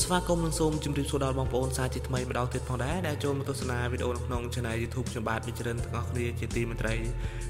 សូមស្វាគមន៍និងសូមជម្រាបសួរដល់បងប្អូនសាជាថ្មីម្ដងទៀតផងដែរដែលចូលមកទស្សនាវីដេអូនៅក្នុង Channel YouTube ខ្ញុំបាទវិជ្រិនទាំងអស់គ្នាជាទីមេត្រី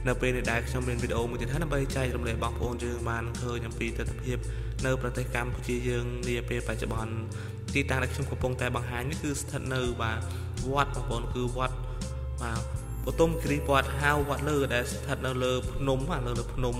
នៅពេលនេះដែលខ្ញុំមានវីដេអូមួយទៀតហើយដើម្បីចែករំលែកបងប្អូនយើងបានឃើញអំពីទស្សនវិជ្ជានៅប្រទេសកម្ពុជាយើងនាពេលបច្ចុប្បន្នទីតាំងដែលខ្ញុំកំពុងតែបង្ហាញនេះគឺស្ថិតនៅបាទវត្តបងប្អូនគឺវត្តបាទបតុមគិរីវត្តហៅវត្តលើដែលស្ថិតនៅលើភ្នំបាទនៅលើភ្នំ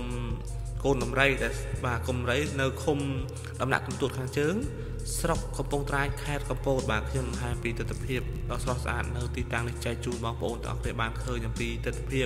កូនដំរីដែលបាទកំរីនៅឃុំដំណាក់កំទួតខាងជើង ស្រុកកំពង់ត្រាចខេត្តកំពតបាទខ្ញុំបង្ហាញពីទស្សនវិជ្ជាដ៏ស្រស់ស្អាតនៅទីតាំងនេះចែកជូនបងប្អូនទាំងអស់គ្នាបានឃើញអំពីទស្សនវិជ្ជា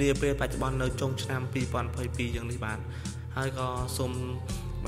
នាពេលបច្ចុប្បន្ននៅចុងឆ្នាំ2022យ៉ាងនេះបាទហើយក៏សូម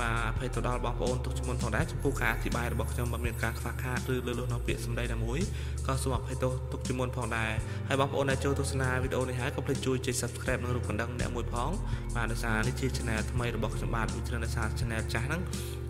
បាទអភ័យទៅដល់បងប្អូនទុកជំនុនផងដែរចំពោះការអធិប្បាយរបស់ខ្ញុំបើមានការខ្វះខាតឬលើសនៅពាក្យសម្ដីណាមួយក៏សូមអភ័យទោសទុកជំនុនផងដែរហើយបងប្អូនដែលចូលទស្សនាវីដេអូនេះហើយកុំភ្លេចជួយចុច Subscribe និងរូបកណ្ដឹងអ្នកមួយផងបាទដោយសារនេះជា Channel ថ្មីរបស់ខ្ញុំបាទវិជ្ជាដោយសារ Channel ចាស់ហ្នឹង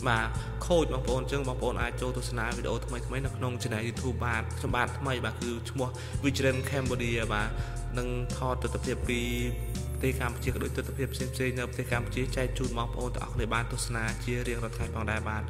បាទខូចបងប្អូនអញ្ចឹងបងប្អូនអាចចូលទស្សនាវីដេអូថ្មីថ្មីនៅក្នុង Channel YouTube បាទខ្ញុំបាទថ្មីបាទគឺឈ្មោះ Vichran Cambodia បាទនឹងថតទស្សនវិជ្ជាពី ប្រទេសកម្ពុជាក៏ដូចទស្សនវិជ្ជាផ្សេងៗនៅប្រទេសកម្ពុជាចែកជូនបងប្អូនទាំងអស់គ្នាបានទស្សនាជារៀងរាល់ថ្ងៃផងដែរបាទ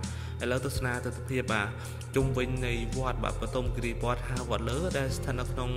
ឥឡូវទស្សនាទស្សនវិជ្ជាបាទជុំវិញនៃវត្តបាទបតុមគិរីវត្តហៅវត្តលើ ដែលស្ថិតនៅក្នុង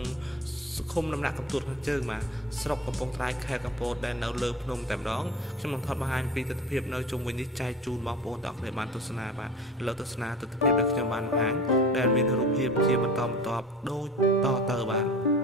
សុខុមដំណាក់កំទួតខាងជើងបាទស្រុកកំពង់ត្រាយខេត្តកំពតដែលនៅលើភ្នំតែម្ដងខ្ញុំនឹងថតបង្ហាញពីទស្សនវិជ្ជានៅជុំវិញនេះចែកជូនបងប្អូនទាំងអស់គ្នាបានទស្សនាបាទឥឡូវទស្សនាទស្សនវិជ្ជាដែលខ្ញុំបានបង្ហាញដែលមានរូបភាពជាបន្តបន្ទាប់ដូចតទៅបាទ